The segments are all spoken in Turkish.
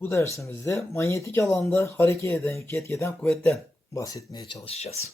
Bu dersimizde manyetik alanda hareket eden yük etkeden kuvvetten bahsetmeye çalışacağız.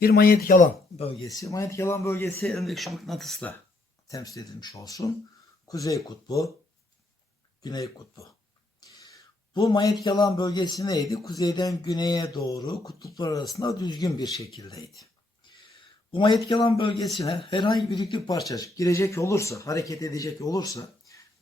Bir manyetik alan bölgesi. Manyetik alan bölgesi elimdeki şu mıknatısla temsil edilmiş olsun. Kuzey kutbu, güney kutbu. Bu manyetik alan bölgesi neydi? Kuzeyden güneye doğru kutuplar arasında düzgün bir şekildeydi. Bu manyetik alan bölgesine herhangi bir yüklü parçacık girecek olursa, hareket edecek olursa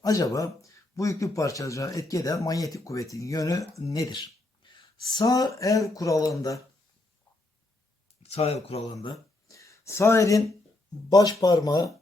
acaba bu yüklü parçacığa etki eden manyetik kuvvetin yönü nedir? Sağ el kuralında sağ el kuralında sağ elin baş parmağı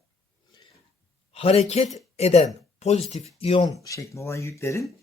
hareket eden pozitif iyon şeklinde olan yüklerin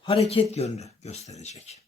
hareket yönünü gösterecek.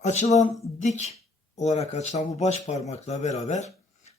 Açılan dik olarak açılan bu baş parmakla beraber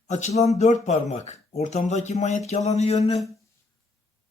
açılan dört parmak ortamdaki manyetik alanı yönünü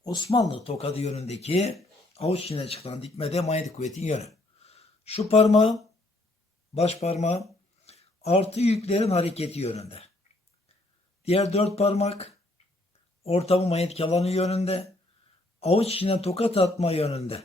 Osmanlı tokadı yönündeki avuç içine çıkan dikmede manyetik kuvvetin yönü. Şu parmağı baş parmağı artı yüklerin hareketi yönünde. Diğer dört parmak ortamı manyetik alanı yönünde. Avuç içine tokat atma yönünde.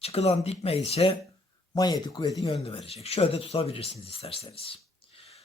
Çıkılan dikme ise manyetik kuvvetin yönünü verecek. Şöyle de tutabilirsiniz isterseniz.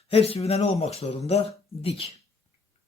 Hepsi birbirine ne olmak zorunda? Dik.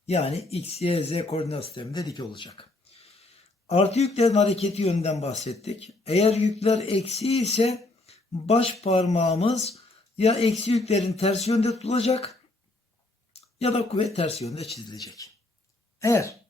Yani x, y, z koordinat sisteminde dik olacak. Artı yüklerin hareketi yönünden bahsettik. Eğer yükler eksi ise baş parmağımız ya eksi yüklerin ters yönde tutulacak ya da kuvvet ters yönde çizilecek. Eğer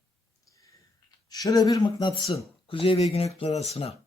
şöyle bir mıknatısın kuzey ve güney kutupları arasına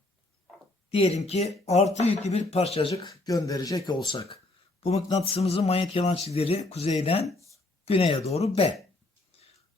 diyelim ki artı yüklü bir parçacık gönderecek olsak bu mıknatısımızın manyetik alan çizgileri kuzeyden güneye doğru B.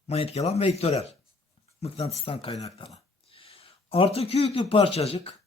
Manyetik alan vektörel. Mıknatıstan kaynaklanan. Artı Q yüklü parçacık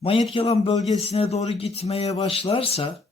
manyetik alan bölgesine doğru gitmeye başlarsa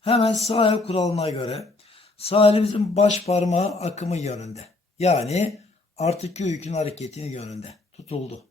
hemen sağ el kuralına göre sağ elimizin baş parmağı akımı yönünde. Yani artı Q yükün hareketini yönünde tutuldu.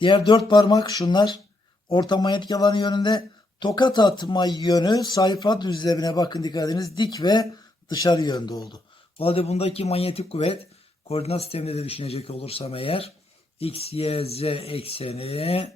Diğer dört parmak şunlar orta manyetik alanı yönünde tokat atma yönü sayfa düzlemine bakın dikkat ediniz dik ve dışarı yönde oldu. O halde bundaki manyetik kuvvet koordinat sisteminde de düşünecek olursam eğer x, y, z ekseni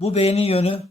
bu b'nin yönü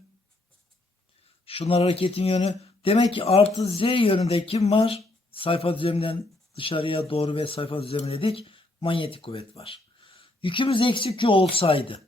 şunlar hareketin yönü demek ki artı z yönünde kim var? Sayfa düzleminden dışarıya doğru ve sayfa düzlemine dik manyetik kuvvet var. Yükümüz eksi q olsaydı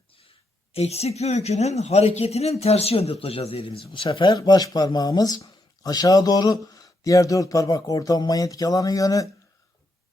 eksi q yükünün hareketinin tersi yönde tutacağız elimizi. Bu sefer baş parmağımız aşağı doğru diğer dört parmak ortam manyetik alanın yönü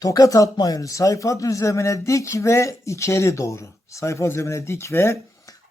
tokat atma yönü sayfa düzlemine dik ve içeri doğru. Sayfa düzlemine dik ve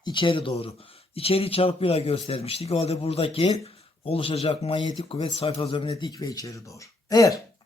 içeri doğru. İçeri çarpıyla göstermiştik. O halde buradaki oluşacak manyetik kuvvet sayfa düzlemine dik ve içeri doğru. Eğer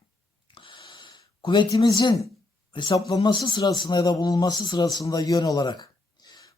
kuvvetimizin hesaplanması sırasında ya da bulunması sırasında yön olarak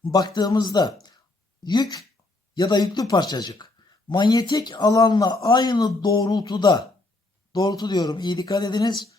baktığımızda yük ya da yüklü parçacık manyetik alanla aynı doğrultuda doğrultu diyorum iyi dikkat ediniz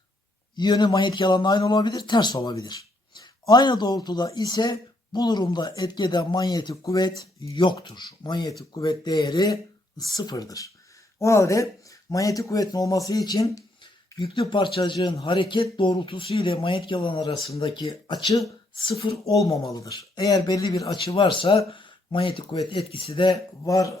yönü manyetik alanla aynı olabilir ters olabilir. Aynı doğrultuda ise bu durumda etkeden manyetik kuvvet yoktur. Manyetik kuvvet değeri sıfırdır. O halde manyetik kuvvetin olması için yüklü parçacığın hareket doğrultusu ile manyetik alan arasındaki açı sıfır olmamalıdır. Eğer belli bir açı varsa manyetik kuvvet etkisi de var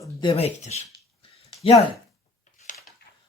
demektir. Yani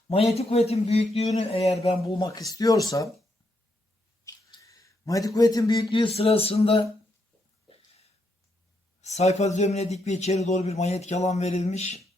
manyetik kuvvetin büyüklüğünü eğer ben bulmak istiyorsam manyetik kuvvetin büyüklüğü sırasında sayfa düzlemine dik ve içeri doğru bir manyetik alan verilmiş.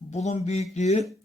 Bunun büyüklüğü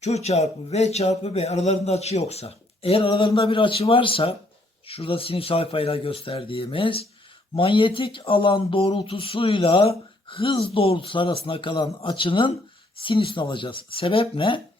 Q çarpı V çarpı B aralarında açı yoksa. Eğer aralarında bir açı varsa şurada sinüs alfa ile gösterdiğimiz manyetik alan doğrultusuyla hız doğrultusu arasında kalan açının sinüsünü alacağız. Sebep ne?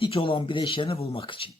Dik olan bileşeni bulmak için.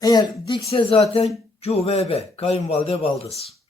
Eğer dikse zaten Q ve B kayınvalide baldız.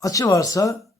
Açı varsa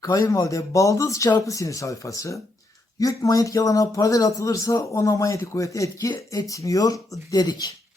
kayınvalide baldız çarpı sinüs alfası. Yük manyetik alana paralel atılırsa ona manyetik kuvvet etki etmiyor dedik.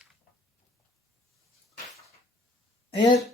Eğer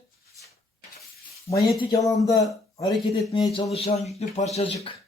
manyetik alanda hareket etmeye çalışan yüklü parçacıkla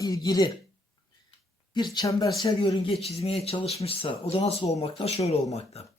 ilgili bir çembersel yörünge çizmeye çalışmışsa o da nasıl olmakta? Şöyle olmakta.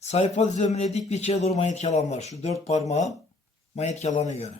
Sayfa düzlemine dik bir içeri doğru manyetik alan var. Şu dört parmağı manyetik alanı yönü.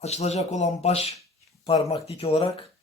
açılacak olan baş parmak dik olarak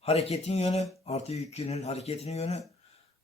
hareketin yönü artı yükünün hareketinin yönü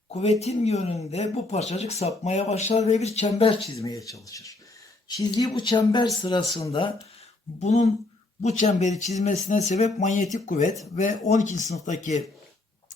kuvvetin yönünde bu parçacık sapmaya başlar ve bir çember çizmeye çalışır. Çizdiği bu çember sırasında bunun bu çemberi çizmesine sebep manyetik kuvvet ve 12. sınıftaki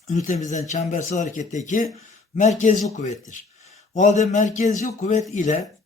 ünitemizden çembersel hareketteki merkezci kuvvettir. O halde merkezci kuvvet ile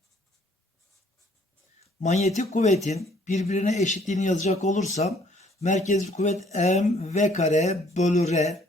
manyetik kuvvetin birbirine eşitliğini yazacak olursam merkezci kuvvet m v kare bölü r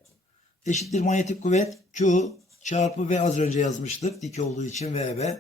eşittir manyetik kuvvet q çarpı v az önce yazmıştık dik olduğu için vb.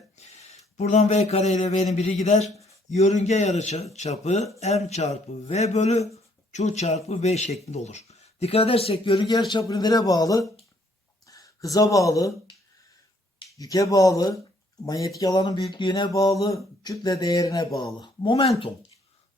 Buradan v kare ile v'nin biri gider. Yörünge yarıçapı m çarpı v bölü q çarpı v şeklinde olur. Dikkat edersek yörünge yarıçapı nereye bağlı? Hıza bağlı, yüke bağlı, manyetik alanın büyüklüğüne bağlı, kütle değerine bağlı. Momentum.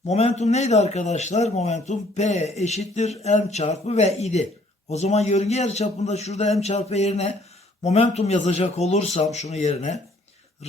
Momentum neydi arkadaşlar? Momentum P eşittir M çarpı V idi. O zaman yörünge yarıçapında şurada M çarpı yerine momentum yazacak olursam şunu yerine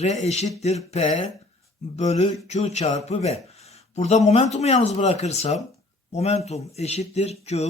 R eşittir P bölü Q çarpı V. Burada momentumu yalnız bırakırsam momentum eşittir Q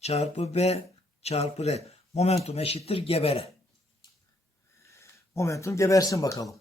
çarpı V çarpı R. Momentum eşittir gebere. Momentum gebersin bakalım.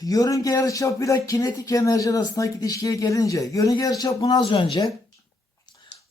Yörünge yarıçapıyla kinetik enerji arasındaki ilişkiye gelince yörünge yarıçapını az önce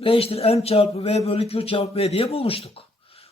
R eşittir M çarpı V bölü Q çarpı V diye bulmuştuk.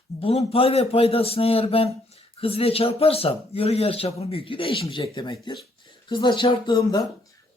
Bunun pay ve paydasını eğer ben hız ile çarparsam yörünge yarıçapının büyüklüğü değişmeyecek demektir. Hızla çarptığımda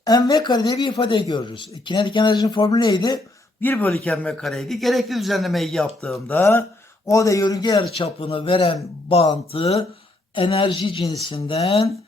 mv kare diye bir ifade görürüz. E, Kinetik enerjinin formülü neydi? 1 bölü 2 mv kareydi. Gerekli düzenlemeyi yaptığımda o da yörünge yarıçapını veren bağıntı enerji cinsinden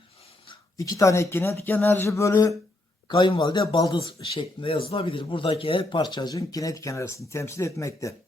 iki tane kinetik enerji bölü kayınvalide baldız şeklinde yazılabilir. Buradaki E parçacığın kinetik enerjisini temsil etmekte.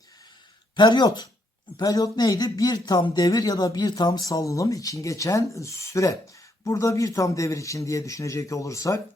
Periyot. Periyot neydi? Bir tam devir ya da bir tam salınım için geçen süre. Burada bir tam devir için diye düşünecek olursak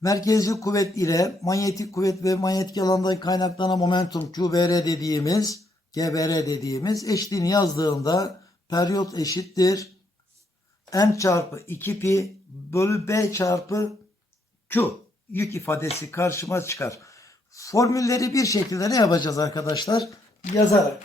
merkezli kuvvet ile manyetik kuvvet ve manyetik alandan kaynaklanan momentum QBR dediğimiz GBR dediğimiz eşliğini yazdığımda periyot eşittir m çarpı 2 pi bölü b çarpı q yük ifadesi karşıma çıkar. Formülleri bir şekilde ne yapacağız arkadaşlar? Yazarak,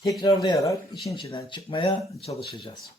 tekrarlayarak işin içinden çıkmaya çalışacağız.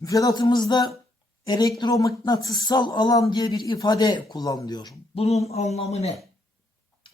Müfredatımızda elektromıknatıssal alan diye bir ifade kullanılıyor. Bunun anlamı ne?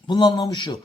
Bunun anlamı şu.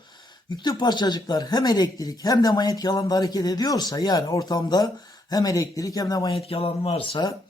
Yüklü parçacıklar hem elektrik hem de manyetik alanda hareket ediyorsa yani ortamda hem elektrik hem de manyetik alan varsa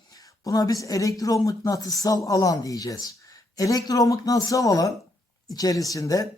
buna biz elektromıknatıssal alan diyeceğiz. Elektromıknatıssal alan içerisinde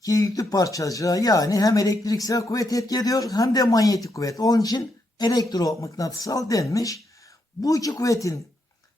ki yüklü parçacığa yani hem elektriksel kuvvet etki ediyor hem de manyetik kuvvet. Onun için elektromıknatısal denmiş. Bu iki kuvvetin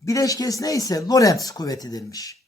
bileşkesine ise Lorentz kuvveti denmiş.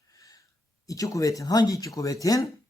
İki kuvvetin hangi iki kuvvetin?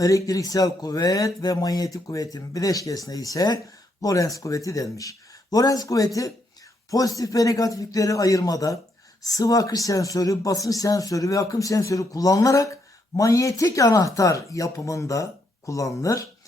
Elektriksel kuvvet ve manyetik kuvvetin bileşkesine ise Lorentz kuvveti denmiş. Lorentz kuvveti pozitif ve negatif yükleri ayırmada sıvı akış sensörü, basınç sensörü ve akım sensörü kullanılarak manyetik anahtar yapımında kullanılır.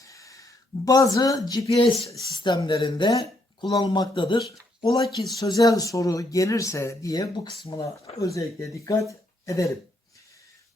Bazı GPS sistemlerinde kullanılmaktadır. Ola ki sözel soru gelirse diye bu kısmına özellikle dikkat edelim.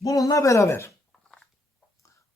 Bununla beraber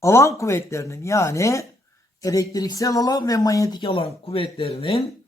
alan kuvvetlerinin yani elektriksel alan ve manyetik alan kuvvetlerinin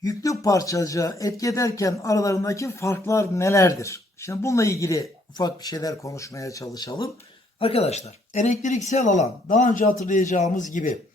yüklü parçacığa etki ederken aralarındaki farklar nelerdir? Şimdi bununla ilgili ufak bir şeyler konuşmaya çalışalım. Arkadaşlar elektriksel alan daha önce hatırlayacağımız gibi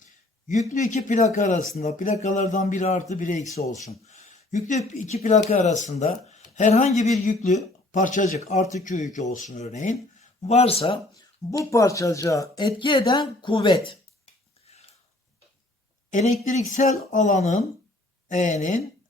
yüklü iki plaka arasında plakalardan biri artı biri eksi olsun. Yüklü iki plaka arasında herhangi bir yüklü parçacık artı Q yükü olsun örneğin varsa bu parçacığa etki eden kuvvet elektriksel alanın E'nin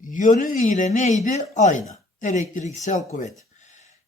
yönü ile neydi? Aynı. Elektriksel kuvvet.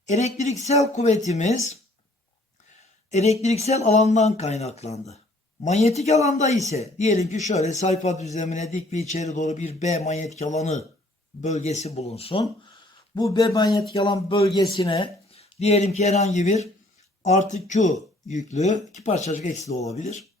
Elektriksel kuvvetimiz elektriksel alandan kaynaklandı. Manyetik alanda ise diyelim ki şöyle sayfa düzlemine dik bir içeri doğru bir B manyetik alanı bölgesi bulunsun. Bu B manyetik alan bölgesine diyelim ki herhangi bir artı Q yüklü iki parçacık eksi de olabilir.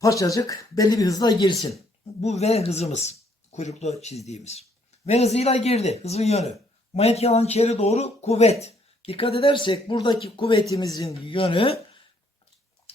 Parçacık belli bir hızla girsin. Bu V hızımız. Kuyruklu çizdiğimiz. V hızıyla girdi. Hızın yönü. manyetik alan içeri doğru kuvvet. Dikkat edersek buradaki kuvvetimizin yönü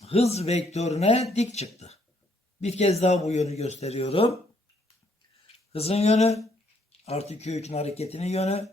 hız vektörüne dik çıktı. Bir kez daha bu yönü gösteriyorum. Hızın yönü artı Q yükün hareketinin yönü.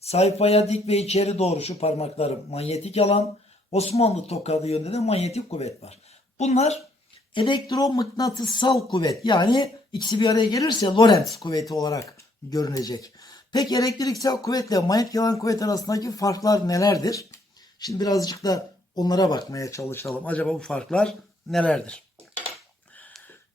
Sayfaya dik ve içeri doğru şu parmaklarım manyetik alan. Osmanlı tokadı yönünde de manyetik kuvvet var. Bunlar elektromıknatısal kuvvet. Yani ikisi bir araya gelirse Lorentz kuvveti olarak görünecek. Peki elektriksel kuvvetle manyetik alan kuvvet arasındaki farklar nelerdir? Şimdi birazcık da onlara bakmaya çalışalım. Acaba bu farklar nelerdir?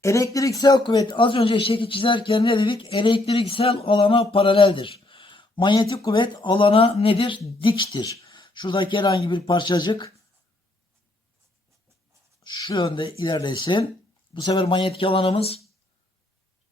Elektriksel kuvvet az önce şekil çizerken ne dedik? Elektriksel alana paraleldir. Manyetik kuvvet alana nedir? Diktir. Şuradaki herhangi bir parçacık şu yönde ilerlesin. Bu sefer manyetik alanımız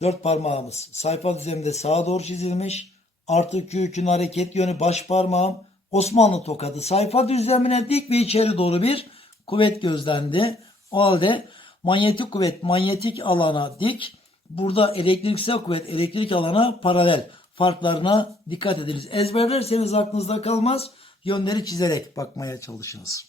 dört parmağımız sayfa düzleminde sağa doğru çizilmiş. Artı Q yükün hareket yönü baş parmağım Osmanlı tokadı sayfa düzlemine dik ve içeri doğru bir kuvvet gözlendi. O halde manyetik kuvvet manyetik alana dik. Burada elektriksel kuvvet elektrik alana paralel. Farklarına dikkat ediniz. Ezberlerseniz aklınızda kalmaz. Yönleri çizerek bakmaya çalışınız.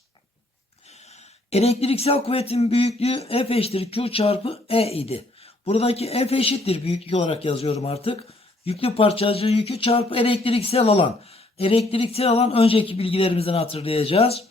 Elektriksel kuvvetin büyüklüğü F eşittir Q çarpı E idi. Buradaki F eşittir büyüklük olarak yazıyorum artık. Yüklü parçacığın yükü çarpı elektriksel alan. Elektriksel alan önceki bilgilerimizden hatırlayacağız.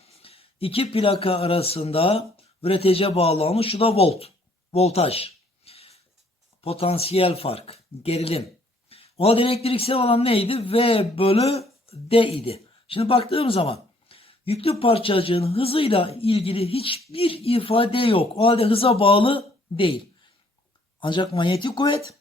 İki plaka arasında üretece bağlanmış. Şu da volt. Voltaj. Potansiyel fark. Gerilim. O elektriksel alan neydi? V bölü D idi. Şimdi baktığım zaman yüklü parçacığın hızıyla ilgili hiçbir ifade yok. O halde hıza bağlı değil. Ancak manyetik kuvvet,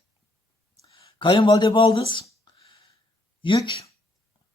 kayınvalide baldız, yük,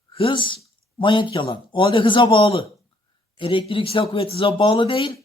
hız, manyetik alan. O halde hıza bağlı. Elektriksel kuvvet hıza bağlı değil.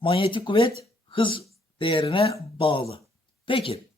Manyetik kuvvet hız değerine bağlı. Peki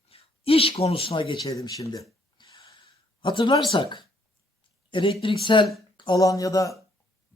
iş konusuna geçelim şimdi. Hatırlarsak elektriksel alan ya da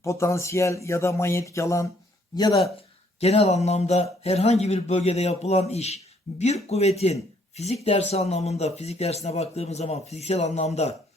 potansiyel ya da manyetik alan ya da genel anlamda herhangi bir bölgede yapılan iş bir kuvvetin fizik dersi anlamında fizik dersine baktığımız zaman fiziksel anlamda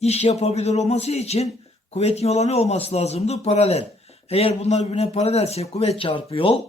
iş yapabilir olması için kuvvetin yola ne olması lazımdı? Paralel. Eğer bunlar birbirine paralelse kuvvet çarpı yol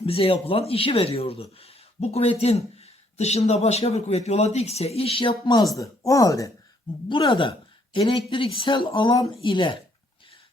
bize yapılan işi veriyordu. Bu kuvvetin dışında başka bir kuvvet yola dikse iş yapmazdı. O halde burada elektriksel alan ile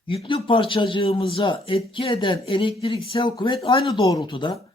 yüklü parçacığımıza etki eden elektriksel kuvvet aynı doğrultuda.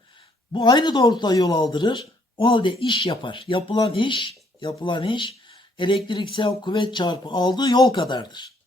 Bu aynı doğrultuda yol aldırır. O halde iş yapar. Yapılan iş, yapılan iş elektriksel kuvvet çarpı aldığı yol kadardır.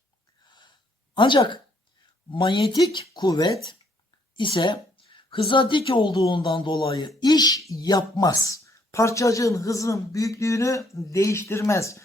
Ancak manyetik kuvvet ise hıza dik olduğundan dolayı iş yapmaz. Parçacığın hızının büyüklüğünü değiştirmez.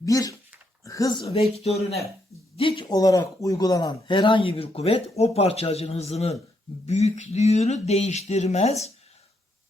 Bir hız vektörüne dik olarak uygulanan herhangi bir kuvvet o parçacığın hızının büyüklüğünü değiştirmez.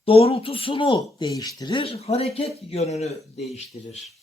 Doğrultusunu değiştirir, hareket yönünü değiştirir.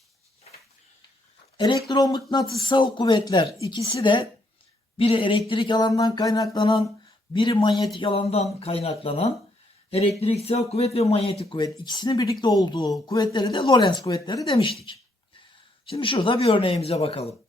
Elektromıknatısal kuvvetler ikisi de biri elektrik alandan kaynaklanan, biri manyetik alandan kaynaklanan elektriksel kuvvet ve manyetik kuvvet ikisinin birlikte olduğu kuvvetleri de Lorentz kuvvetleri demiştik. Şimdi şurada bir örneğimize bakalım.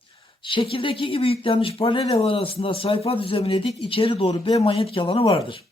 Şekildeki gibi yüklenmiş paralel levhalar arasında sayfa düzlemine dik içeri doğru B manyetik alanı vardır.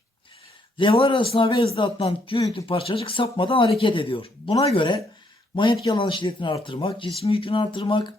Levhalar arasında ve hızla atılan Q yüklü parçacık sapmadan hareket ediyor. Buna göre manyetik alan şiddetini artırmak, cismi yükünü artırmak,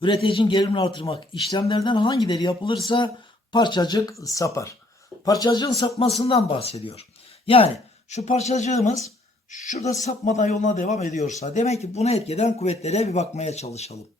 üreticinin gerilimini artırmak işlemlerden hangileri yapılırsa parçacık sapar. Parçacığın sapmasından bahsediyor. Yani şu parçacığımız şurada sapmadan yoluna devam ediyorsa demek ki bunu etkeden kuvvetlere bir bakmaya çalışalım.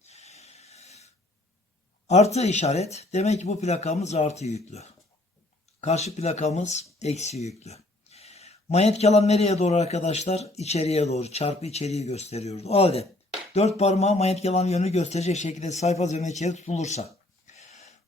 Artı işaret demek ki bu plakamız artı yüklü. Karşı plakamız eksi yüklü. Manyetik alan nereye doğru arkadaşlar? İçeriye doğru. Çarpı içeriği gösteriyordu. O halde dört parmağı manyetik alan yönünü gösterecek şekilde sayfa üzerine içeri tutulursa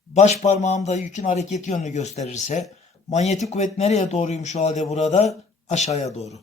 baş parmağımda yükün hareket yönünü gösterirse manyetik kuvvet nereye doğruymuş o halde burada? Aşağıya doğru.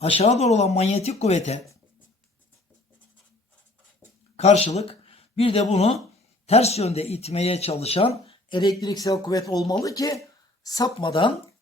Aşağı doğru olan manyetik kuvvete karşılık bir de bunu ters yönde itmeye çalışan elektriksel kuvvet olmalı ki sapmadan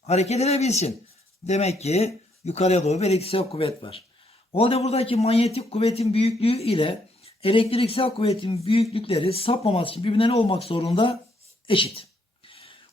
hareket edebilsin. Demek ki yukarıya doğru bir elektriksel kuvvet var. O halde buradaki manyetik kuvvetin büyüklüğü ile elektriksel kuvvetin büyüklükleri sapmaması için birbirine ne olmak zorunda? Eşit.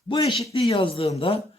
Bu eşitliği yazdığında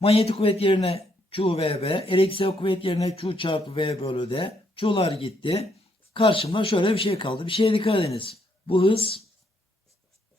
manyetik kuvvet yerine QVB, elektriksel kuvvet yerine Q çarpı V bölü D. Q'lar gitti. Karşımda şöyle bir şey kaldı. Bir şeye dikkat ediniz. Bu hız,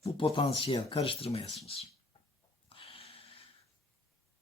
bu potansiyel karıştırmayasınız.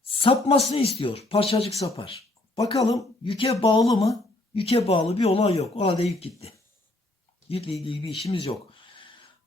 Sapmasını istiyor. Parçacık sapar. Bakalım yüke bağlı mı? Yüke bağlı bir olay yok. O halde yük gitti. Yükle ilgili bir işimiz yok.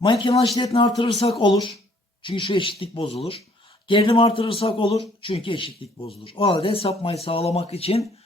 Manyetik alan şiddetini artırırsak olur. Çünkü şu eşitlik bozulur. Gerilim artırırsak olur. Çünkü eşitlik bozulur. O halde sapmayı sağlamak için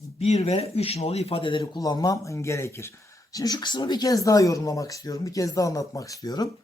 1 ve 3 nolu ifadeleri kullanmam gerekir. Şimdi şu kısmı bir kez daha yorumlamak istiyorum. Bir kez daha anlatmak istiyorum.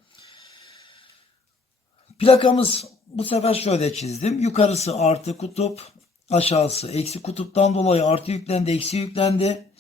Plakamız bu sefer şöyle çizdim. Yukarısı artı kutup, aşağısı eksi kutuptan dolayı artı yüklendi, eksi yüklendi.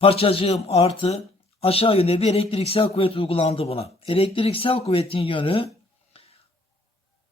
Parçacığım artı, aşağı yönde bir elektriksel kuvvet uygulandı buna. Elektriksel kuvvetin yönü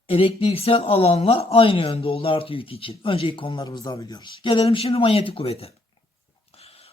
elektriksel alanla aynı yönde oldu artı yük için. Önceki konularımızdan biliyoruz. Gelelim şimdi manyetik kuvvete.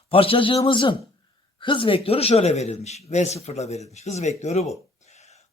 Parçacığımızın hız vektörü şöyle verilmiş. V0 ile verilmiş. Hız vektörü bu.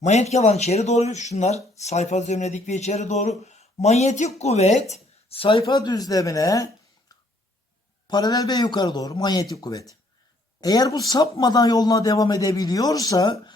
Manyetik alan içeri doğru. Şunlar sayfa düzlemine dik ve içeri doğru. Manyetik kuvvet sayfa düzlemine paralel ve yukarı doğru. Manyetik kuvvet. Eğer bu sapmadan yoluna devam edebiliyorsa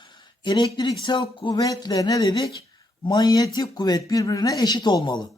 elektriksel kuvvetle ne dedik? Manyetik kuvvet birbirine eşit olmalı.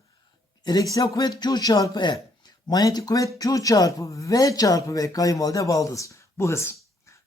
Elektriksel kuvvet Q çarpı E. Manyetik kuvvet Q çarpı V çarpı V kayınvalide baldız. Bu hız.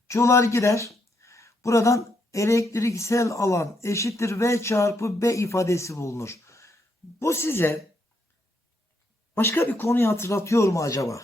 Q'lar gider. Buradan elektriksel alan eşittir V çarpı B ifadesi bulunur. Bu size başka bir konuyu hatırlatıyor mu acaba?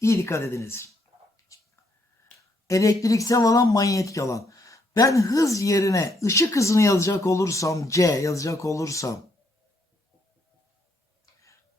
İyi dikkat ediniz. Elektriksel alan, manyetik alan. Ben hız yerine ışık hızını yazacak olursam, C yazacak olursam,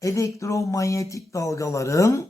elektromanyetik dalgaların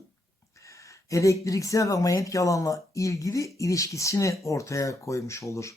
elektriksel ve manyetik alanla ilgili ilişkisini ortaya koymuş olur.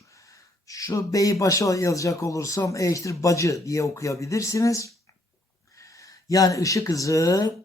Şu B'yi başa yazacak olursam E eşittir bacı diye okuyabilirsiniz. Yani ışık hızı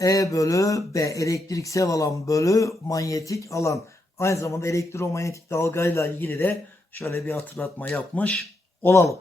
E bölü B elektriksel alan bölü manyetik alan. Aynı zamanda elektromanyetik dalgayla ilgili de şöyle bir hatırlatma yapmış olalım.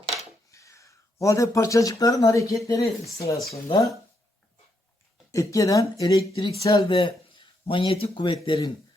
O halde parçacıkların hareketleri sırasında etki elektriksel ve manyetik kuvvetlerin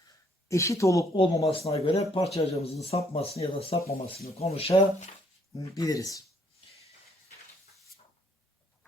eşit olup olmamasına göre parçacığımızın sapmasını ya da sapmamasını konuşabiliriz.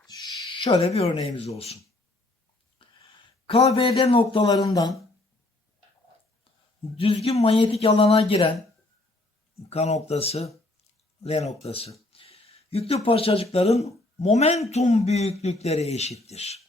Şöyle bir örneğimiz olsun. KBD noktalarından düzgün manyetik alana giren K noktası, L noktası. Yüklü parçacıkların momentum büyüklükleri eşittir.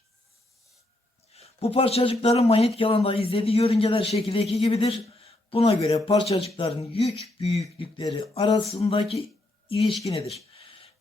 Bu parçacıkların manyetik alanda izlediği yörüngeler şekildeki gibidir. Buna göre parçacıkların yük büyüklükleri arasındaki ilişki nedir?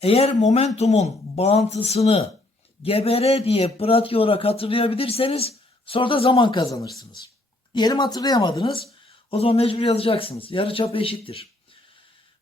Eğer momentumun bağıntısını gebere diye pratik olarak hatırlayabilirseniz sonra da zaman kazanırsınız. Diyelim hatırlayamadınız. O zaman mecbur yazacaksınız. Yarıçap eşittir.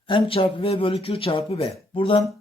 M çarpı V bölü Q çarpı V. Buradan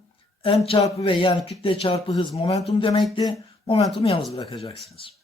M çarpı V yani kütle çarpı hız momentum demekti. Momentumu yalnız bırakacaksınız.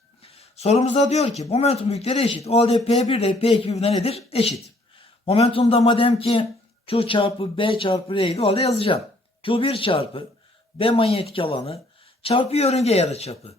Sorumuzda diyor ki momentum büyükleri eşit. O halde P1 ile P2 birbirine nedir? Eşit. Momentumda madem ki Q çarpı B çarpı R'ydi o halde yazacağım. Q1 çarpı B manyetik alanı çarpı yörünge yarıçapı.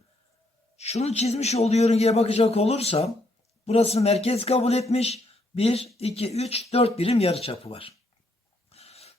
Şunu çizmiş olduğu yörüngeye bakacak olursam burası merkez kabul etmiş. 1, 2, 3, 4 birim yarıçapı var.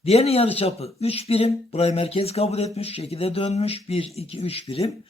Diğerinin yarıçapı 3 birim. Burayı merkez kabul etmiş. Şekilde dönmüş. 1, 2, 3 birim.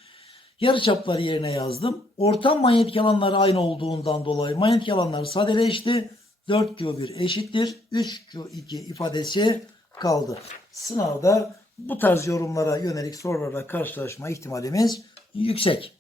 Yarıçapları yerine yazdım. Ortam manyetik alanları aynı olduğundan dolayı manyetik alanlar sadeleşti. 4Q1 eşittir. 3Q2 ifadesi kaldı. Sınavda bu tarz yorumlara yönelik sorularla karşılaşma ihtimalimiz yüksek.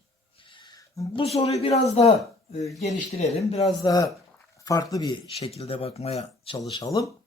Bu soruyu biraz daha e, geliştirelim. Biraz daha farklı bir şekilde bakmaya çalışalım.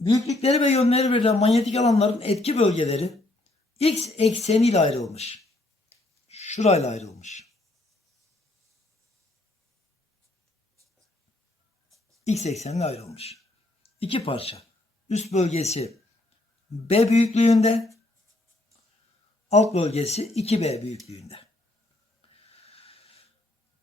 Büyüklükleri ve yönleri verilen manyetik alanların etki bölgeleri x ekseniyle ayrılmış. Şurayla ayrılmış. X eksenine ayrılmış. İki parça. Üst bölgesi B büyüklüğünde, alt bölgesi 2B büyüklüğünde.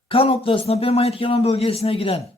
K noktasına B manyetik alan bölgesine giren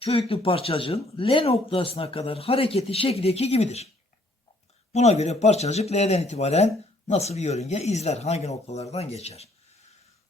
köklü parçacığın L noktasına kadar hareketi şekildeki gibidir. Buna göre parçacık L'den itibaren nasıl bir yörünge izler, hangi noktalardan geçer?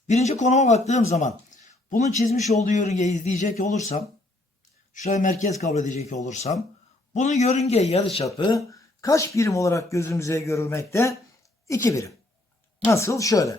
Birinci konuma baktığım zaman bunun çizmiş olduğu yörüngeyi izleyecek olursam, şuraya merkez kabul edecek olursam, bunun yörünge yarıçapı kaç birim olarak gözümüze görülmekte? 2 birim. Nasıl? Şöyle.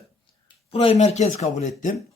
Burayı merkez kabul ettim.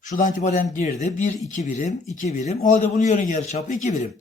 Şuradan itibaren girdi. 1, 2 birim, 2 birim. O halde bunun yörünge yarıçapı 2 birim.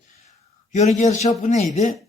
Yörünge yarıçapı neydi?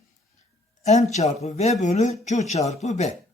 M çarpı V bölü Q çarpı B.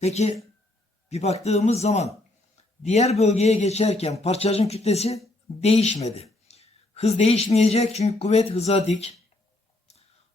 Peki bir baktığımız zaman diğer bölgeye geçerken parçacığın kütlesi değişmedi. Hız değişmeyecek çünkü kuvvet hıza dik.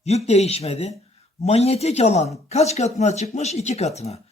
Yük değişmedi. Manyetik alan kaç katına çıkmış? İki katına.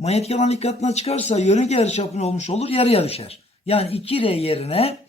Manyetik alan katına çıkarsa yörünge yarıçapı olmuş olur? Yarı yarışar. Yani 2R yerine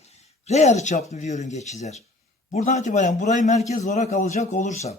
R yarıçaplı bir yörünge çizer. Buradan itibaren burayı merkez olarak alacak olursam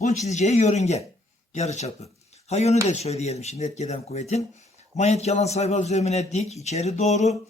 bunun çizeceği yörünge yarıçapı. Ha yönü de söyleyelim şimdi etkeden kuvvetin. Manyetik alan sayfa düzlemine dik içeri doğru.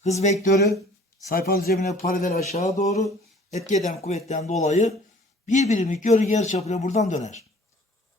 Hız vektörü sayfa düzlemine paralel aşağı doğru. Etkeden kuvvetten dolayı bir birimlik yörünge yarıçapıyla buradan döner.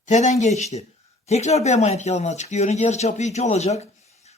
T'den geçti. Tekrar B manyetik alanına çıktı. Yörünge yarıçapı 2 olacak.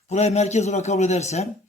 Burayı merkez olarak kabul edersem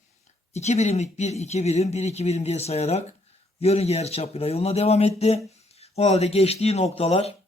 2 birimlik 1 2 birim 1 2 birim diye sayarak yörünge yarıçapıyla yoluna devam etti. O halde geçtiği noktalar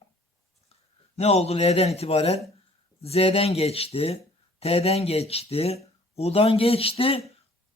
ne oldu L'den itibaren? Z'den geçti. T'den geçti. U'dan geçti.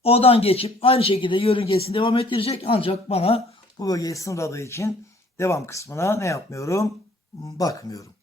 O'dan geçip aynı şekilde yörüngesini devam ettirecek. Ancak bana bu bölgeyi sınırladığı için devam kısmına ne yapmıyorum? Bakmıyorum.